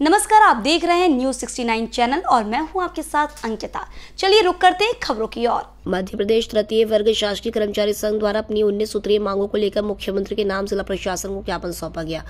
नमस्कार, आप देख रहे हैं न्यूज़ 69 चैनल और मैं हूँ आपके साथ अंकिता। चलिए रुक करते हैं खबरों की ओर। मध्य प्रदेश तृतीय वर्ग शासकीय कर्मचारी संघ द्वारा अपनी उन्नीस सूत्रीय मांगों को लेकर मुख्यमंत्री के नाम जिला प्रशासन को ज्ञापन सौंपा गया।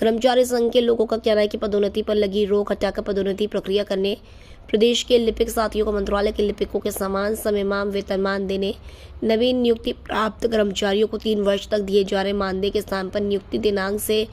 कर्मचारी संघ के लोगों का कहना है की पदोन्नति पर लगी रोक हटाकर पदोन्नति प्रक्रिया करने प्रदेश के लिपिक साथियों को, मंत्रालय के लिपिकों के समान समयमान वेतनमान देने, नवीन नियुक्ति प्राप्त कर्मचारियों को तीन वर्ष तक दिए जा रहे मानदेय के स्थान पर नियुक्ति दिनांक से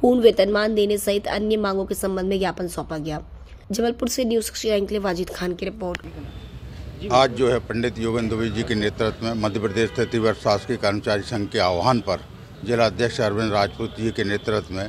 पूर्ण वेतनमान देने सहित अन्य मांगों के संबंध में ज्ञापन सौंपा गया। जबलपुर से न्यूज़ के लिए वाजिद खान की रिपोर्ट। आज जो है पंडित योगेंद्र दुबे जी के नेतृत्व में मध्य प्रदेश तृतीय वर्ष शासकीय कर्मचारी संघ के आह्वान पर जिला अध्यक्ष अरविंद राजपूत जी के नेतृत्व में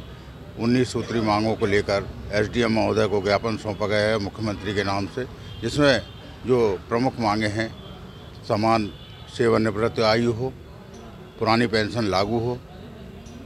उन्नीस सूत्री मांगों को लेकर एसडीएम महोदय को ज्ञापन सौंपा गया है मुख्यमंत्री के नाम से, जिसमें जो प्रमुख मांगे हैं, समान सेवानिवृत्त आयु हो, पुरानी पेंशन लागू हो,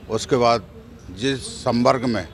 उसके बाद जिस संवर्ग में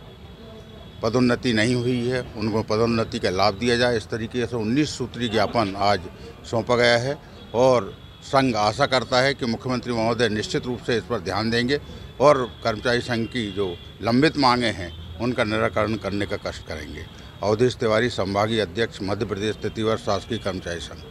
पदोन्नति नहीं हुई है, उनको पदोन्नति का लाभ दिया जाए, इस तरीके से 19 सूत्री ज्ञापन आज सौंपा गया है और संघ आशा करता है कि मुख्यमंत्री महोदय निश्चित रूप से इस पर ध्यान देंगे और कर्मचारी संघ की जो लंबित मांगे हैं, उनका निराकरण करने का कष्ट करेंगे। अवधेश तिवारी, संभागीय अध्यक्ष, मध्य प्रदेश तृतीय शासकीय कर्मचारी संघ।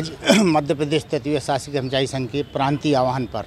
मध्य प्रदेश तृतीय शासकीय कर्मचारी संघ के प्रांतीय आह्वान पर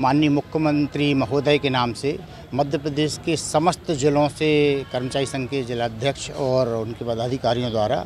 माननीय मुख्यमंत्री महोदय के नाम से मध्य प्रदेश के समस्त जिलों से कर्मचारी संघ के जिलाध्यक्ष और उनके पदाधिकारियों द्वारा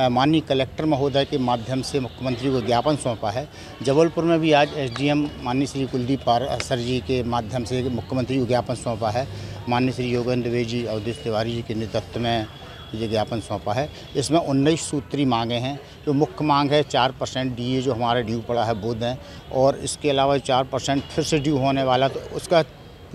माननीय कलेक्टर महोदय के माध्यम से मुख्यमंत्री को ज्ञापन सौंपा है। जबलपुर में भी आज एसडीएम माननीय श्री कुलदीप सर जी के माध्यम से मुख्यमंत्री को ज्ञापन सौंपा है। माननीय श्री योगेंद्र वे जी और अवधेश तिवारी जी के नेतृत्व में ये ज्ञापन सौंपा है। इसमें उन्नीस सूत्री मांगे हैं। जो मुख्य मांग है, चार परसेंट डी जो हमारा ड्यू पड़ा है, वो दें। और इसके अलावा चार परसेंट फिर से ड्यू होने वाला तो उसका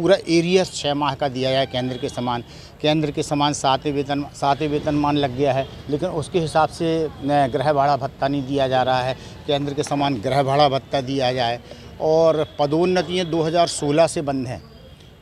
पूरा एरिया छः माह का दिया जाए केंद्र के समान। केंद्र के समान सातवें वेतन सातवें वेतनमान लग गया है, लेकिन उसके हिसाब से गृह भाड़ा भत्ता नहीं दिया जा रहा है। केंद्र के समान गृह भाड़ा भत्ता दिया जाए और पदोन्नतियाँ 2016 से बंद हैं।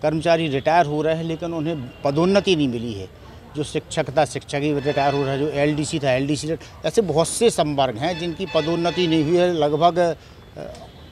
कर्मचारी रिटायर हो रहे हैं, लेकिन उन्हें पदोन्नति नहीं मिली है। जो शिक्षक था शिक्षक ही रिटायर हो रहा है, जो एलडीसी था, एलडीसी ऐसे बहुत से संवर्ग हैं जिनकी पदोन्नति नहीं हुई है लगभग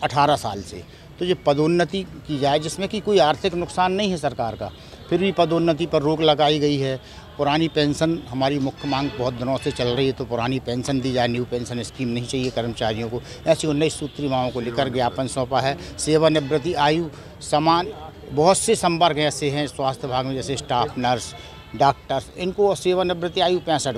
अठारह साल से। तो ये पदोन्नति की जाए, जिसमें कि कोई आर्थिक नुकसान नहीं है सरकार का, फिर भी पदोन्नति पर रोक लगाई गई है। पुरानी पेंशन, हमारी मुख्य मांग बहुत दिनों से चल रही है तो पुरानी पेंशन दी जाए, न्यू पेंशन स्कीम नहीं चाहिए कर्मचारियों को। ऐसी उन्नीस सूत्री मांगों को लेकर ज्ञापन सौंपा है। सेवानिवृत्ति, आयु, समान, बहुत से संवर्ग ऐसे हैं स्वास्थ्य विभाग में, जैसे स्टाफ, नर्स, डॉक्टर्स, इनको सेवानिवृत्ति आयु पैंसठ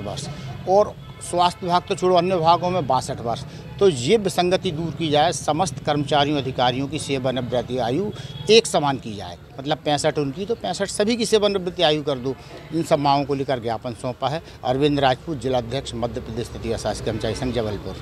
वर्ष। और स्वास्थ्य विभाग तो छोड़ो, अन्य विभागों में बासठ वर्ष। तो ये विसंगति दूर की जाए, समस्त कर्मचारियों, अधिकारियों की सेवानिवृत्ति आयु एक समान की जाए। मतलब पैंसठ उनकी तो पैंसठ सभी की सेवानिवृत्ति आयु कर दो। इन सब मांगों को लेकर ज्ञापन सौंपा है। अरविंद राजपूत, जिलाध्यक्ष, मध्य प्रदेश तृतीय शासकीय कर्मचारी संघ, जबलपुर।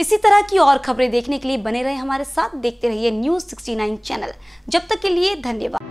इसी तरह की और खबरें देखने के लिए बने रहे हमारे साथ। देखते रहिए न्यूज़ 69 चैनल जब तक के लिए धन्यवाद।